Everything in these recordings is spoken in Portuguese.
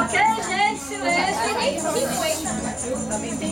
Ok, gente, silêncio.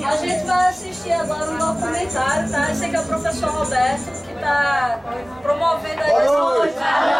A gente vai assistir agora um documentário, tá? Esse aqui é o professor Roberto, que tá promovendo a essa.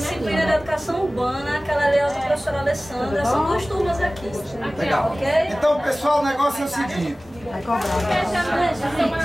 Disciplina de educação urbana, aquela ali é a professora Alessandra, são duas turmas aqui. Legal. Ok? Então, pessoal, o negócio é o seguinte.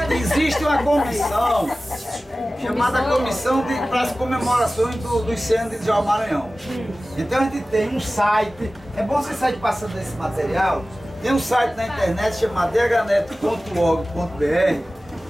Existe uma comissão chamada Comissão de, para as comemorações do, dos 100 anos de Djalma Maranhão. Então a gente tem um site, é bom você sair passando esse material, tem um site na internet chamado dhnet.org.br,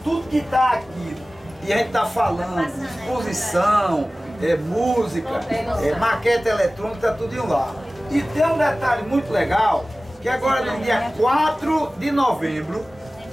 tudo que está aqui, e a gente está falando, exposição, é, música, é, maquete eletrônica, tudo em lá. E tem um detalhe muito legal, que agora no dia 4 de novembro,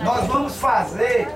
nós vamos fazer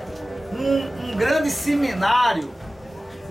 um, um grande seminário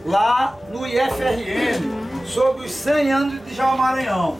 lá no IFRN sobre os 100 anos de Djalma Maranhão,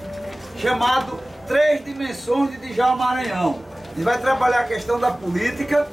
chamado Três Dimensões de Djalma Maranhão. E vai trabalhar a questão da política,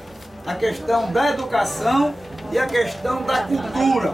a questão da educação e a questão da cultura.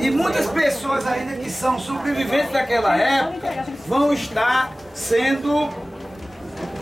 E muitas pessoas ainda que são sobreviventes daquela época vão estar sendo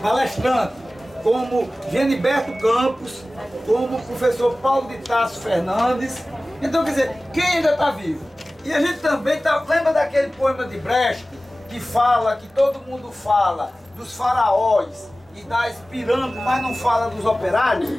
palestrantes, como Geniberto Campos, como o professor Paulo de Tasso Fernandes. Então, quer dizer, quem ainda está vivo? E a gente também tá, lembra daquele poema de Brecht que fala, que todo mundo fala dos faraós e das pirâmides, mas não fala dos operários?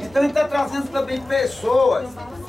Então a gente está trazendo também pessoas,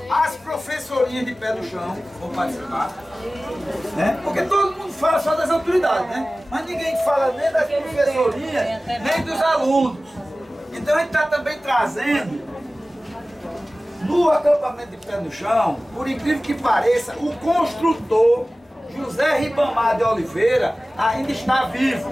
as professorinhas de pé no chão vão participar. Né? Porque todo mundo fala só das autoridades, né? Mas ninguém fala nem das professorinhas, nem dos alunos. Então a gente está também trazendo no acampamento de pé no chão, por incrível que pareça, o construtor José Ribamar de Oliveira ainda está vivo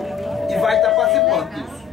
e vai estar participando disso.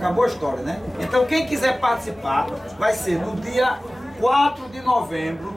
Acabou a história, né? Então quem quiser participar vai ser no dia 4 de novembro,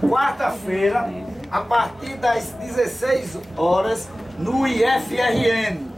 quarta-feira, a partir das 16 horas, no IFRN.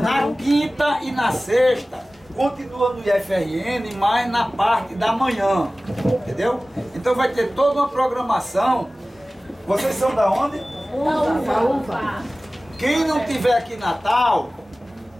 Na quinta e na sexta, continua no IFRN, mas na parte da manhã. Entendeu? Então vai ter toda uma programação. Vocês são da onde? Uva, uva. Quem não tiver aqui em Natal,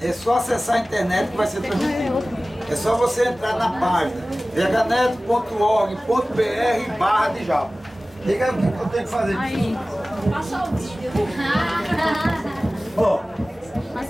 é só acessar a internet que vai ser transmitido. É só você entrar na página veganeto.org.br barra de Japa. Diga o que eu tenho que fazer. Passa o vídeo. Ó,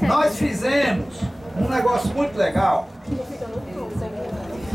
nós fizemos um negócio muito legal,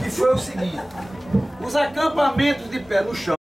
que foi o seguinte, os acampamentos de pé no chão,